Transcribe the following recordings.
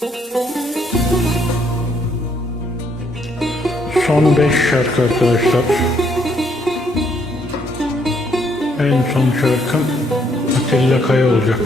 Son 5 şarkı arkadaşlar. En son şarkım Atilla Kaya olacak.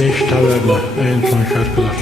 Beş taverna en son şarkılar.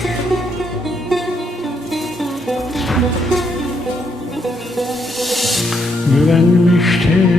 Güvenmiştim,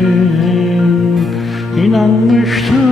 inanmıştım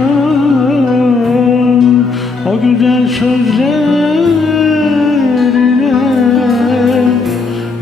güzel sözlerine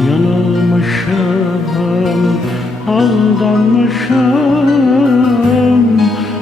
Yanılmışım, aldanmışım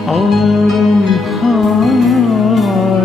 Ağlarım halime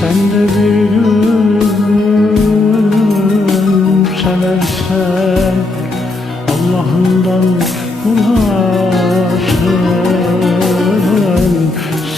Sen de bir gün seversen Allah'ından bulasın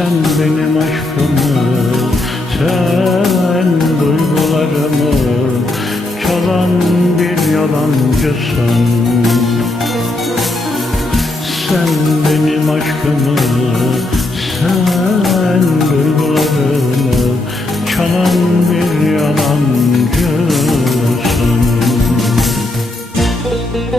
Sen benim aşkımı Sen duygularımı Çalan bir yalancısın. Sen benim aşkımı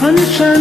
Hani sen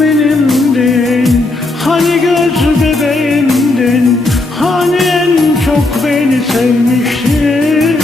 benimdin Hani göz bebeğimdin Hani en çok beni sevmiştin.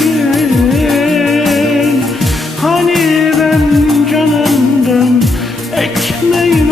Hani ben canındım Ekmeğin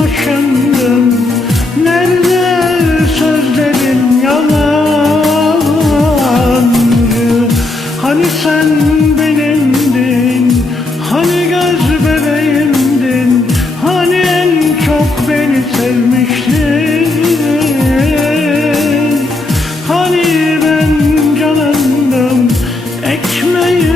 beni sevmiştin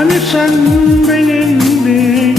Hani sen benimdin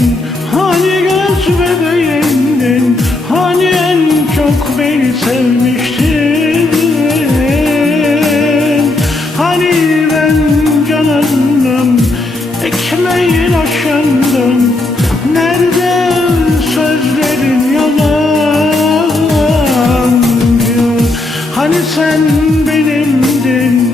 Hani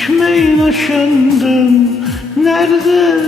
Ekmeğin aşındım. Nerede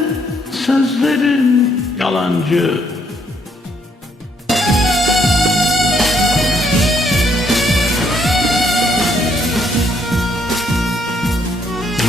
sözlerin? Yalancı.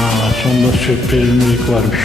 Aa, sonunda sürprizlik varmış.